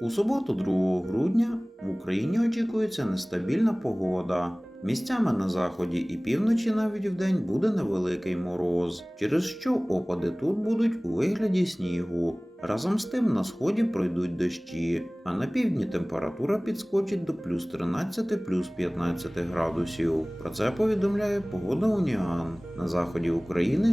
У суботу 2 грудня в Україні очікується нестабільна погода. Місцями на заході і півночі навіть вдень буде невеликий мороз, через що опади тут будуть у вигляді снігу. Разом з тим на сході пройдуть дощі, а на півдні температура підскочить до плюс 13 плюс 15 градусів. Про це повідомляє погода Уніан. На заході України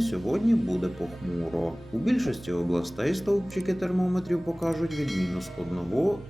сьогодні буде похмуро. У більшості областей стовпчики термометрів покажуть від мінус 1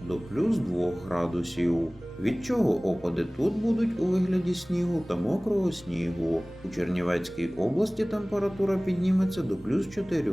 до плюс 2 градусів. Від чого опади тут будуть у вигляді снігу та мокрого снігу. У Чернівецькій області температура підніметься до плюс 4,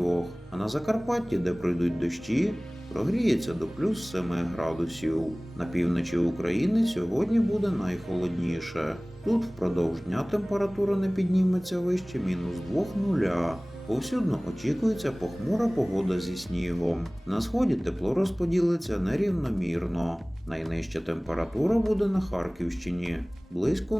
а на Закарпатті, де пройдуть дощі, прогріється до плюс 7 градусів. На півночі України сьогодні буде найхолодніше. Тут впродовж дня температура не підніметься вище мінус 2 нуля. Повсюдно очікується похмура погода зі снігом. На сході тепло розподілиться нерівномірно. Найнижча температура буде на Харківщині близько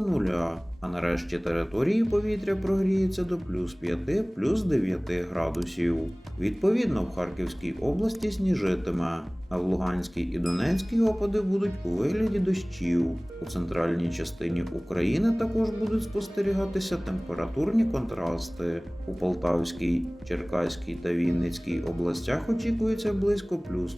нуля, а на решті території повітря прогріється до плюс 5 плюс 9 градусів. Відповідно, в Харківській області сніжитиме, а в Луганській і Донецькій опади будуть у вигляді дощів. У центральній частині України також будуть спостерігатися температурні контрасти. У Полтавській, Черкаській та Вінницькій областях очікується близько плюс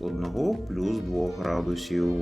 1 плюс 2 градусів.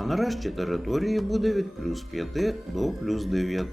А нарешті території буде від плюс 5 до плюс 9.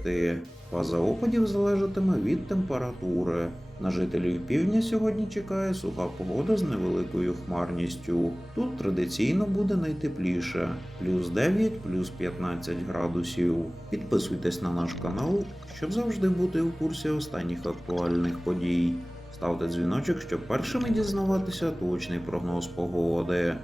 Фаза опадів залежатиме від температури. На жителів півдня сьогодні чекає суха погода з невеликою хмарністю. Тут традиційно буде найтепліше плюс 9, плюс 15 градусів. Підписуйтесь на наш канал, щоб завжди бути у курсі останніх актуальних подій. Ставте дзвіночок, щоб першими дізнаватися точний прогноз погоди.